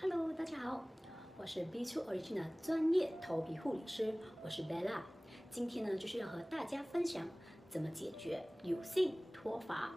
Hello，大家好，我是 B2 Original 专业头皮护理师，我是 Bella。今天呢，就是要和大家分享怎么解决油性脱发。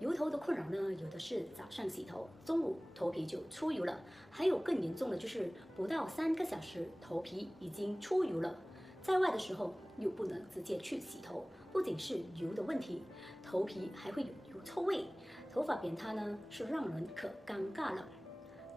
油头的困扰呢，有的是早上洗头，中午头皮就出油了，还有更严重的就是不到三个小时，头皮已经出油了。在外的时候又不能直接去洗头，不仅是油的问题，头皮还会有油臭味，头发扁塌呢，是让人可尴尬了。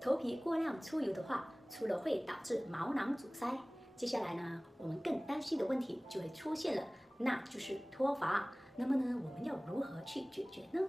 头皮过量出油的话，除了会导致毛囊阻塞，接下来呢，我们更担心的问题就会出现了，那就是脱发。那么呢，我们要如何去解决呢？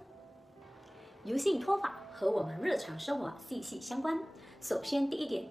油性脱发和我们日常生活息息相关。首先，第一点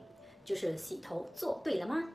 就是洗头做对了吗？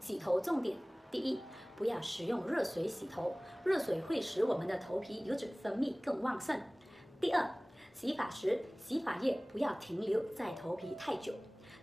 洗头重点，第一，不要使用热水洗头，热水会使我们的头皮油脂分泌更旺盛。第二，洗发时，洗发液不要停留在头皮太久，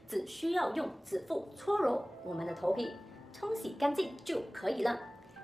只需要用指腹搓揉我们的头皮，冲洗干净就可以了。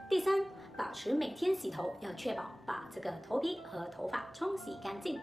第三，保持每天洗头，要确保把这个头皮和头发冲洗干净。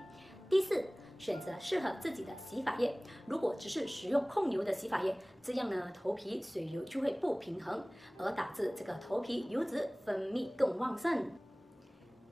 第四，选择适合自己的洗发液。如果只是使用控油的洗发液，这样呢，头皮水油就会不平衡，而导致这个头皮油脂分泌更旺盛。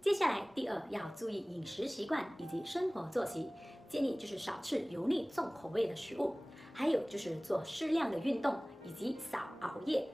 接下来，第二要注意饮食习惯以及生活作息，建议就是少吃油腻重口味的食物，还有就是做适量的运动以及少熬夜。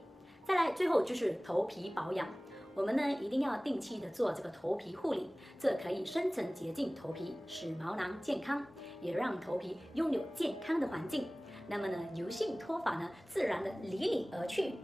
再来，最后就是头皮保养，我们呢一定要定期的做这个头皮护理，这可以深层洁净头皮，使毛囊健康，也让头皮拥有健康的环境。那么呢，油性脱发呢自然的离你而去。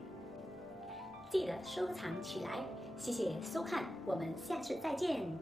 记得收藏起来。谢谢收看，我们下次再见。